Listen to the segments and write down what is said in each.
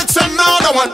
it's another one.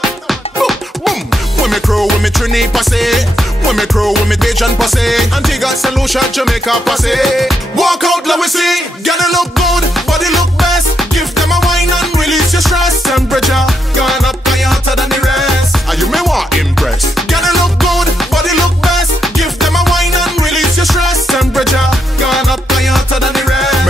Boom, boom. When me crew, when me Trini passe. When me crew, when me Bajan passe. Antigua, St. Lucia, Jamaica passe. Walk out, let me see. Gotta look good, body look best. Give them a wine and release your stress. Temperature gone up higher than the rest. Are you me want impress?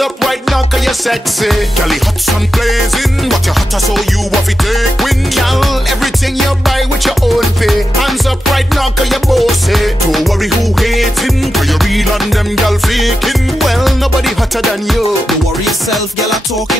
Up right now, cause you're sexy. Girl, hot sun blazing, but you hotter so you have to take win. Girl, everything you buy with your own pay. Hands up right now, cause you're bossy. Don't worry who hating, cause you real and them girl faking. Well, nobody hotter than you. Don't worry yourself, girl, I'm talking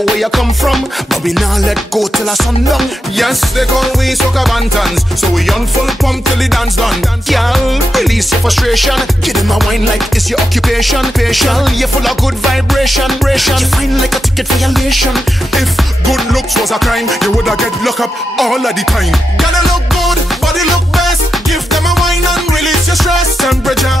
where you come from, but we now let go till a sundown. Yes, they call we soca bantans, so we on full pump till the dance done. Girl, release your frustration. Give them a wine like it's your occupation. Girl, you're full of good vibration. Ration. You fine like a ticket violation. If good looks was a crime, you woulda get locked up all of the time. Gotta look good, body look best. Give them a wine and release your stress. Temperature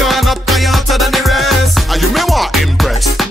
gone up higher than the rest. Are you me want impress?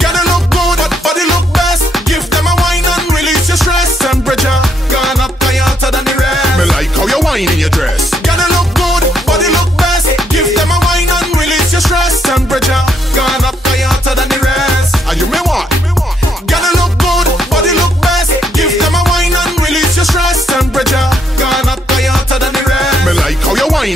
How you wine in your dress. Gotta look good, body look best. Give them a wine and release your stress. Temperature gone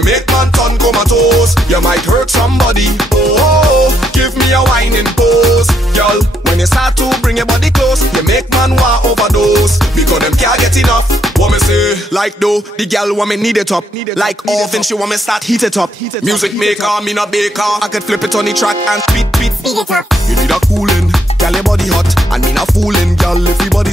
You make man turn comatose. You might hurt somebody. Oh, oh, give me a whining pose, girl. When you start to bring your body close, you make man want overdose because them can't get enough. What me say? Like though, the girl want me need it up. Like often she want me start heat it up. Music maker, me not baker. I could flip it on the track and speed, speed, speed it up. You need a cooling, girl your body hot, and me not fooling, girl if we body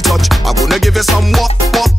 touch. I'm gonna give you some what, what,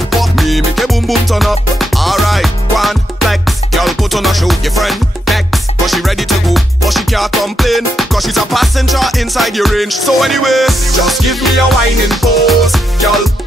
on a show. Your friend next, cause she ready to go, but she can't complain, cause she's a passenger inside your range. So anyway, just give me a whining pose, girl.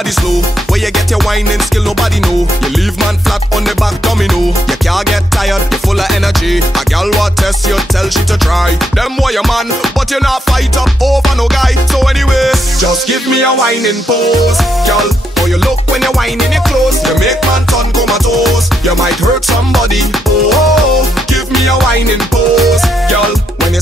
Body slow. Where you get your whining skill, nobody know. You leave man flat on the back domino. You can't get tired, you're full of energy. A girl what test you, tell she to try. Them boy your man, but you not fight up over no guy. So anyway, just give me a whining pose, girl. Or you look when you're whining your clothes. You make man turn comatose. You might hurt somebody. Oh, oh, oh. give me a whining pose, girl. When you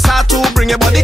start to bring your body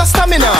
and your body full of stamina.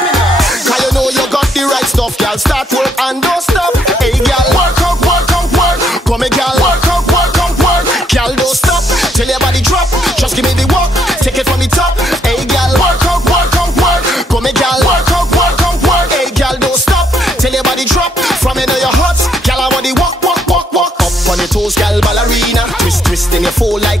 Cause you know you got the right stuff, girl. Start work and don't stop. Hey, girl. Work out, work out, work. Come here, girl. Work out, work out, work. Girl, don't stop till your body drop. Just give me the walk. Take it from the top. Hey, girl. Work out, work out, work. Come here, girl. Work out, work out, work. Hey, girl, don't stop till your body drop. From know your hot, girl, I want the walk, walk, walk, walk. Up on your toes, girl, ballerina. Twist, twist then you fall like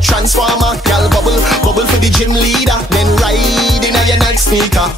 transformer. Girl bubble, bubble for the gym leader, then ride in a your next sneaker.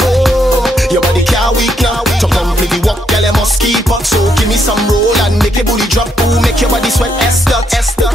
Esther.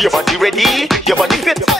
Your body ready, your body fit.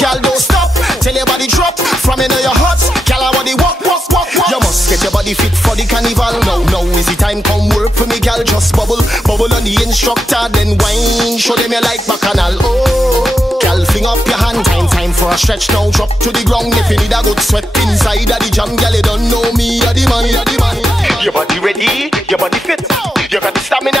Your body fit for the carnival. Now, now is the time come work for me, girl. Just bubble, bubble on the instructor, then wine. Show them you like bacchanal. Oh, girl, fling up your hand. Time, time for a stretch now. Drop to the ground if you need a good sweat inside of the jam. Girl, you don't know me, you're the man, you're the man. Your body ready, your body fit. You got the stamina.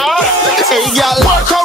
Hey, girl, work out,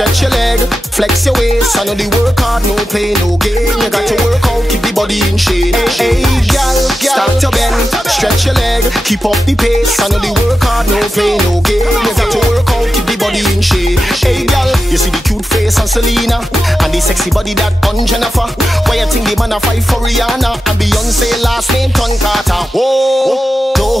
stretch your leg, flex your waist. I know the work hard, no pain, no gain. You got to work out, keep the body in shape. Hey, girl, start to bend, stretch your leg, keep up the pace. I know the work hard, no pain, no gain. You got to work out, keep the body in shape. Hey, girl, you see the cute face on Selena and the sexy body that on Jennifer. Why you think the man a fight for Rihanna and Beyonce last name Ton Carter? Whoa, no,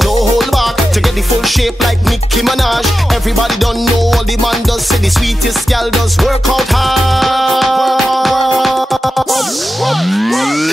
no hold back to get the full shape like Nicki Minaj. Everybody don't know all the man does. Say the sweetest gal does work out hard.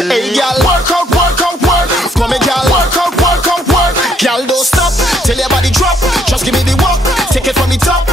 Hey, gal, work out, work out, work. Come here, gal, work out, work out, work. Gal, don't stop till your body drop. Just give me the walk, take it from the top.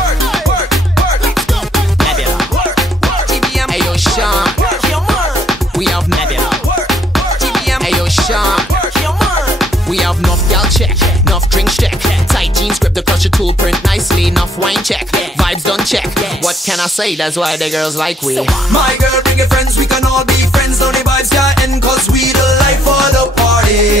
Check. What can I say? That's why the girls like we. My girl, bring your friends, we can all be friends. Now the vibes can't end, cause we the life for the party.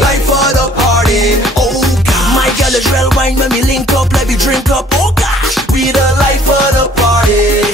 Life for the party. Oh God. My girl is real wine when we link up, let me drink up. Oh gosh. We the life for the party.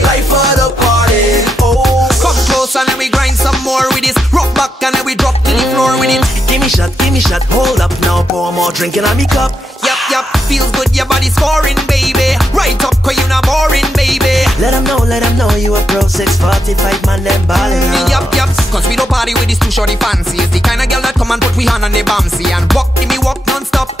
Life for the party. Oh. Come close and then we grind some more with this. Rock back and then we drop to the floor with it. Give me shot, give me shot, hold up now, pour more drink in a me cup. Yup, yup, feels good, your body scoring, baby. Right up, cause you not boring, baby. Let them know, let them know you a pro 645 man, them ballin' out. Yup, yup, cause we don't party with these two shorty fancies. The kind of girl that come and put we hand on the bamsy and walk, give me walk non-stop.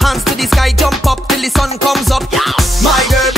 Hands to the sky, jump up till the sun comes up. yeah. My girl,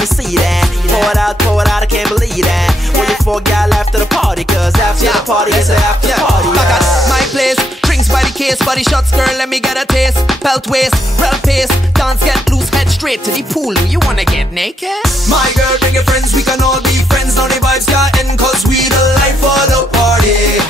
let me see that. Pour it out, pour it out, I can't believe that. What you for, gal, after the party? Cause after the party is after the party. Back at yeah. my place, drinks by the case, body shots, girl, let me get a taste. Belt waist, real pace, dance, get loose, head straight to the pool. Do you wanna get naked? My girl, bring your friends, we can all be friends. Now the vibes can't end, cause we the life for the party.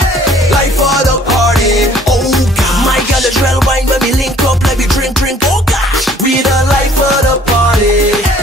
Life for the party. Oh God. My girl is real wine when we link up, let me drink, drink. Oh gosh. We the life for the party.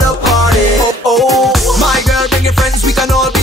The party. Oh, oh. My girl, bring your friends, we can all be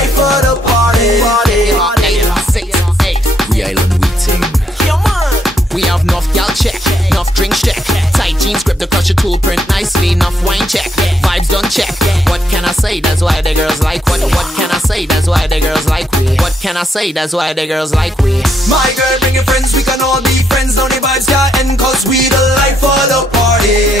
say? That's why the girls like what? What can I say? That's why the girls like we. What can I say? That's why the girls like we. My girl, bring your friends, we can all be friends. Now the vibes can't end, cause we the life for the party,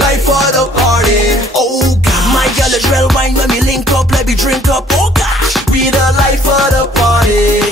life for the party. Oh God. My girl is real wine when we link up, let me drink up. Oh gosh, we the life for the party,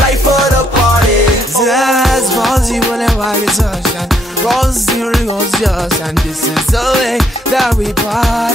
life for the party. That's ballsy when I walk it us, and this is the way that we party, party.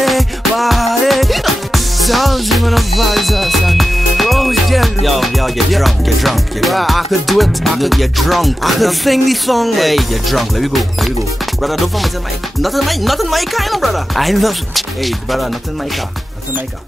Advise us, and Rose Jello. Yo, yo, you're Yeah. drunk, you're drunk, you're Yeah, drunk. I could do it. I You're, could, you're drunk. I could sing this song. Hey, you're drunk. Let me go. Let me go. Brother, don't forget my nothing my nothing my car, no, brother. I love. Hey, brother, nothing my car. Nothing my car.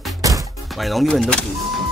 Why don't you window, please?